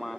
Mà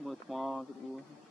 Muito mal, tudo.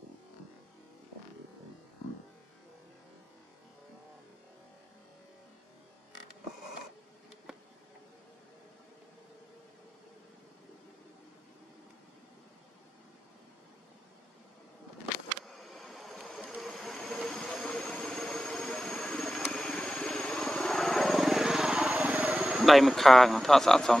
ដៃមួយខាងថតស្អាតសម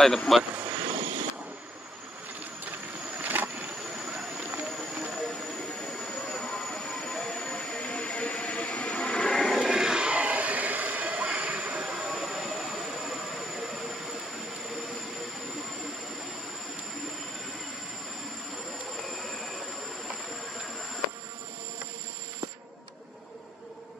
ដៃល្បិត